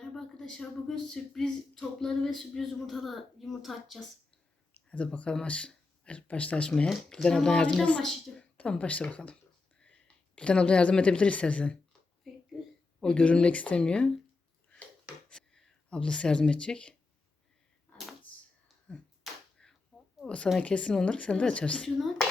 Merhaba arkadaşlar. Bugün sürpriz topları ve sürpriz yumurta yumurta açacağız. Hadi bakalım aç. aç- Başla açmaya. Gülden Ben ablan yardım etsin. başlayacağım. Tamam başla bakalım. Gülden abla yardım edebilir istersen. Bekle. O görünmek istemiyor. Ablası yardım edecek. Evet. O sana kesin onları sen de açarsın. ucunu aç.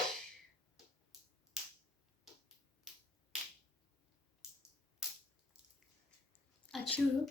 Açıyorum.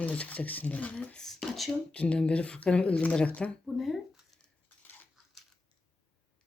Ne çıkacak şimdi. Evet. Açıyorum. Dünden beri Furkan'ım öldü meraktan. Bu ne?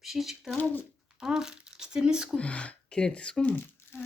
Bir şey çıktı ama bu... Aa, kiteniz kum. Kinetis kum mu? Ha.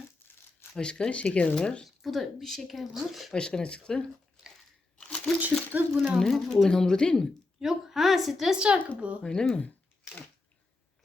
Başka şeker var. Bu da bir şeker var. Başka ne çıktı? Bu çıktı. Bu ne? Bu ne? Oyun hamuru değil mi? Yok. Ha stres şarkı bu. Öyle mi?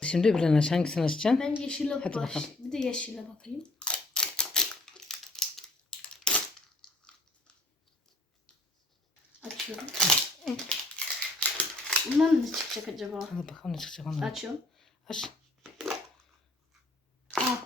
Şimdi aç. Hangisini açacaksın? Ben yeşile Hadi baş. bakalım. Bir de yeşile bakayım. Açıyorum. Bundan ne çıkacak acaba? Hadi bakalım ne çıkacak ondan. Açıyorum. Aç. Aa,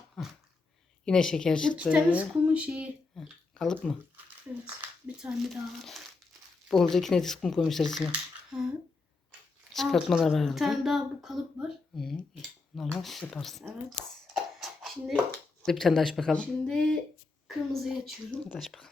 Yine şeker bu çıktı. temiz kumun şeyi. Kalıp mı? Evet. Bir tane daha. Bolca kinetis kum koymuşlar içine. Ha. Çıkartmalar var Bir tane daha bu kalıp var. Hı. Normal şey yaparsın. Evet. Şimdi bir tane daha aç bakalım. şimdi kırmızıyı açıyorum. Hadi aç bakalım.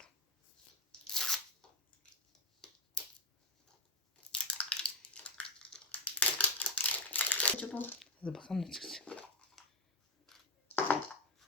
Acaba. Hadi bakalım ne çıkacak.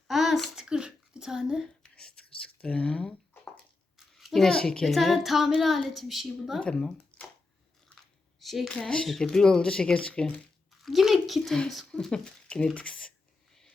Aa sticker bir tane. Sticker çıktı. Bu Yine da şeker. Bir tane tamir aleti bir şey bu da. Tamam. Şeker. Şeker. Bir olunca şeker çıkıyor. Yine kitemiz kum. Kinetix.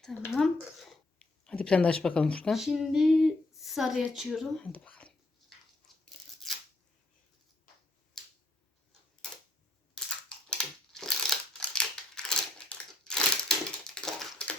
tamam. Hadi bir tane daha aç bakalım Furkan. Şimdi sarı açıyorum. Hadi bakalım.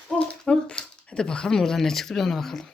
Oh, Hop. Hadi bakalım oradan ne çıktı bir ona bakalım.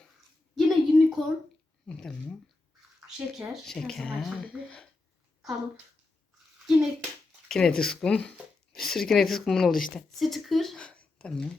yine unicorn. Tamam. Şeker. Şeker. Kalıp. Yine Kinetis kum. Bir sürü kinetis kumun oldu işte. sticker. Tamam.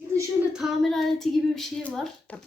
Bir de şöyle tamir aleti gibi bir şey var. Tamam.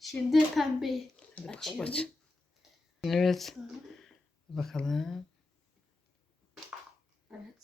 Şimdi pembe açıyorum. aç. Evet. Bakalım. Evet.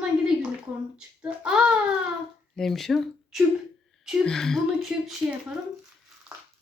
Bundan yine unicorn çıktı. Aa! Neymiş o? Küp. Küp. Bunu küp şey yaparım.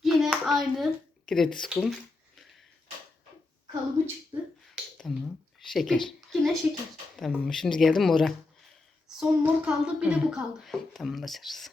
Yine aynı Kinetis kum. kalıbı çıktı. Tamam. Şeker. Yine şeker. Tamam. Şimdi geldim mora. Son mor kaldı. Bir de bu kaldı. Tamam açarız.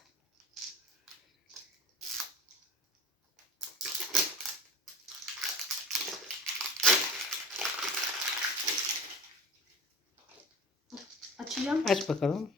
Açacağım. Aç bakalım.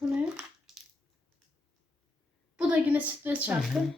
Bu ne? Bu da yine stres hı.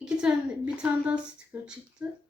İki tane, bir tane daha sticker çıktı.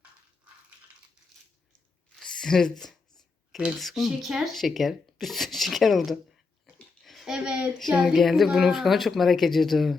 Evet. Şeker. Şeker. Bir sürü şeker oldu. Evet. Şimdi geldi. Bunu Furkan çok merak ediyordu.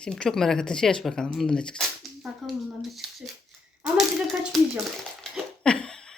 Şimdi çok merak ettiğin şey aç bakalım. Bunda ne çıkacak? Bakalım bundan ne çıkacak. Ama direkt açmayacağım.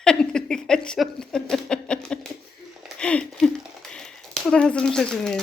Direkt açıldı. Bu da hazırmış açılmaya.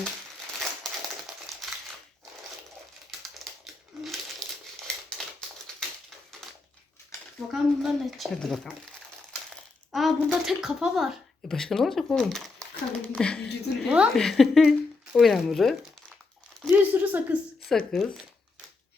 Bakalım bundan ne çıkacak. Hadi bakalım. Aa burada tek kafa var. E başka ne olacak oğlum? Aa, Oyun hamuru, bir sürü sakız. sakız.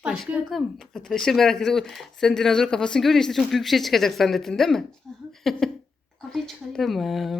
Başka yok. Kadar. Şimdi merak ediyorum. Sen dinozor kafasını görünce işte çok büyük bir şey çıkacak zannettin değil mi? Kafayı çıkarayım. Tamam.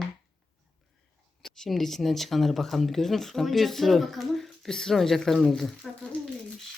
Şimdi içinden çıkanlara bakalım bir gözün Furkan. Bir Oyuncaklara sürü, bakalım. bir sürü oyuncakların oldu. Bakalım neymiş.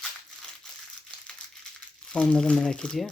Onları merak ediyor.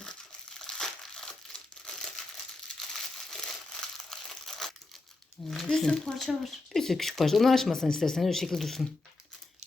Bir sürü parça var. Bir sürü küçük parça. Onları açmasan istersen öyle şekil dursun.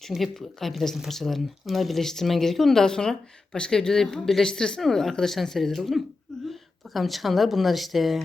Çünkü hep kaybedersin parçalarını. Onları birleştirmen gerekiyor. Onu daha sonra başka videoda birleştirirsin. O arkadaşların seyreder olur mu? Hı hı. Bakalım çıkanlar bunlar işte.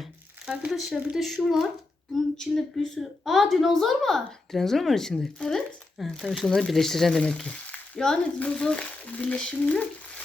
Arkadaşlar bir de şu var. Bunun içinde bir sürü... Aa dinozor var. Dinozor mu var içinde? Evet. Ha, tabii işte onları birleştireceksin demek ki. Yani dinozor birleşimli.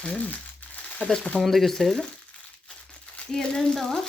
Öyle mi? Hadi aç bakalım onu da gösterelim. Diğerlerinde var.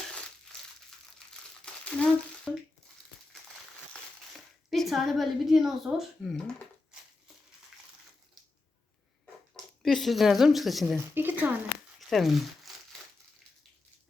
Ne yaptım? tane böyle bir dinozor. Hı hı. Bir sürü dinozor mu çıktı içinden? iki tane. İki tane mi?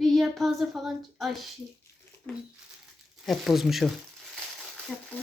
Bir yelpaze falan. Ay şey. Hep bozmuş o. Yap bu.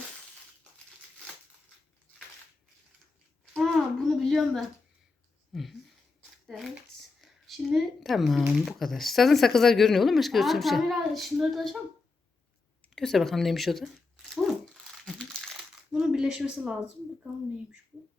Aa bunu biliyorum ben. Evet. Şimdi Tamam bu kadar. Zaten sakızlar görünüyor oğlum. Başka Aa, göstereyim bir şey. Tamir abi şunları da açalım. Göster bakalım neymiş o da. Bu mu? Bunun birleşmesi lazım. Bakalım neymiş bu.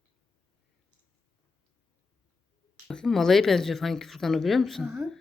Bakın malaya benziyor sanki Furkan o biliyor musun? Aha.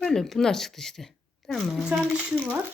Böyle bunlar çıktı işte. Tamam. Bir tane şu var.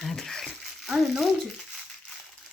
Hadi bakalım. Anne ne olacak?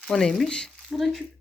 O neymiş? Bu da küp.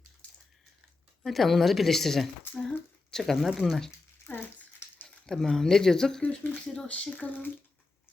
Ha, tamam onları birleştireceksin. Aha. Çıkanlar bunlar. Evet. Tamam ne diyorduk? Görüşmek üzere. Hoşçakalın.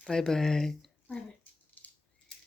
Bay bay. Bay bay.